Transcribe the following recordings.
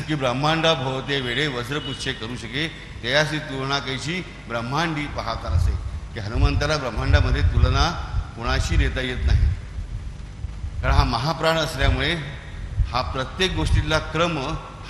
की ब्रह्मांडा भवते वेळे वज्रपुच्छे करू शके त्याची तुलना कैशी ब्रह्मांडी पाहता असे की हनुमंताला ब्रह्मांडामध्ये तुलना कुणाशी देता येत नाही. कारण हा महाप्राण असल्यामुळे हा प्रत्येक गोष्टीतला क्रम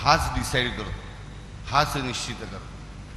हाच डिसाईड करतो. हाच निश्चित करतो.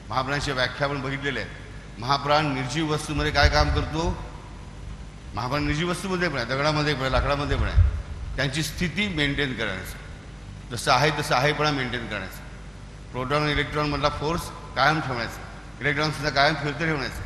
महाप्राणाची व्याख्या आपण बघितलेल्या आहेत महाप्राण निर्जीव वस्तूमध्ये काय काम करतो? महाप्राण निर्जीव वस्तूमध्ये पण आहे दगडामध्ये पण आहे लाकडामध्ये पण आहे. त्यांची स्थिती मेंटेन करण्याचं जसं आहे तसं आहेपणा मेंटेन करण्याचं प्रोटॉन आणि इलेक्ट्रॉनमधला फोर्स कायम ठेवण्याचा. इलेक्ट्रॉनसुद्धा कायम फिरतं ठेवण्याचं.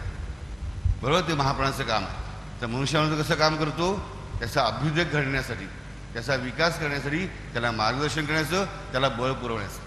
बरोबर? ते महाप्राणाचं काम आहे. तर मनुष्यामध्ये कसं काम करतो? त्याचा अभ्युदय घडण्यासाठी त्याचा विकास करण्यासाठी त्याला मार्गदर्शन करण्याचं त्याला बळ पुरवण्याचं.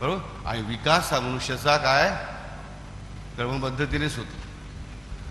बरोबर? आणि विकास हा मनुष्याचा काय? क्रमपद्धतीनेच होतो.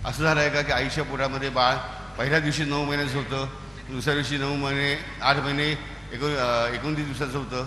असं झालं आहे का की आईच्या पोटामध्ये बाळ पहिल्या दिवशी नऊ महिन्याचं होतं दुसऱ्या दिवशी नऊ महिने आठ महिने एकोण एकोणतीस दिवसाचं होतं.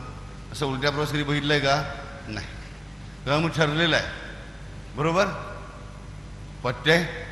असं उलट्या प्रवास कधी बघितलं आहे का? नाही. क्रम ठरलेला आहे. बरोबर? पट्टे?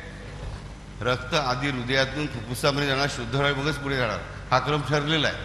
रक्त आधी हृदयातून फुफ्फुसामध्ये जाणार शुद्ध मगच पुढे जाणार. हा क्रम ठरलेला आहे.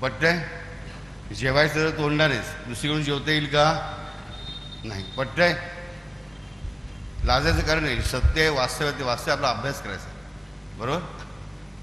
पट्टे? जेवायचं तर तोंडानेच. दुसरीकडून जेवता येईल का? नाही. पट्टे? लाजायचं कारण नाही. सत्य आहे ते वास्तव्य आपला अभ्यास करायचा बरोबर?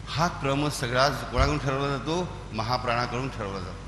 हा क्रम सगळा कोणाकडून ठरवला जातो? महाप्राणाकडून ठरवला जातो.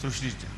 सृष्टीच्या.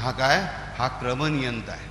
हा काय? हा क्रमनियंत आहे.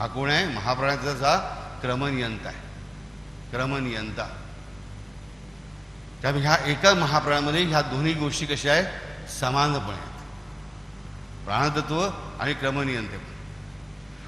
हा कोण आहे? महाप्राणाचा क्रमनियंत आहे. क्रमनियंता. त्यामुळे ह्या एका महाप्राणामध्ये ह्या दोन्ही गोष्टी कशा आहेत? समानपणे आहेत. प्राणतत्व आणि क्रमनियंते.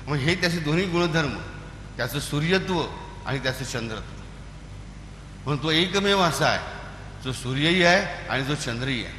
मग हे त्याचे दोन्ही गुणधर्म त्याचं सूर्यत्व आणि त्याचं चंद्रत्व. पण तो एकमेव असा आहे. जो सूर्यही आहे आणि जो चंद्रही आहे.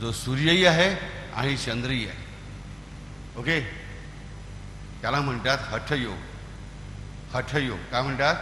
जो सूर्यही आहे आणि चंद्रही आहे. ओके? त्याला म्हणतात हठयोग. हठयोग. काय म्हणतात?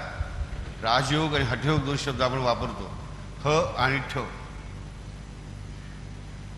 राजयोग आणि हठयोग दोन शब्द आपण वापरतो. ह आणि ठ.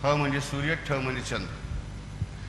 ह म्हणजे सूर्य ठ म्हणजे चंद्र.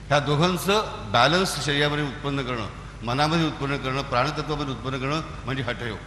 ह्या दोघांचं बॅलन्स शरीरामध्ये उत्पन्न करणं मनामध्ये उत्पन्न करणं प्राणतत्वामध्ये उत्पन्न करणं म्हणजे हठयोग.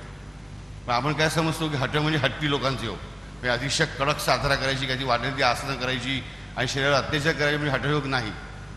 आपण काय समजतो की हट म्हणजे हट्टी लोकांचे योग म्हणजे अतिशय कडक साजरा करायची काही वाटेल ती आसनं करायची आणि शरीरावर अत्याचार करायची म्हणजे हटयोग नाही.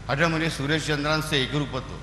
हट म्हणजे सूर्यचंद्रांचं एकरूपत्व.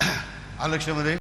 हा लक्षामध्ये?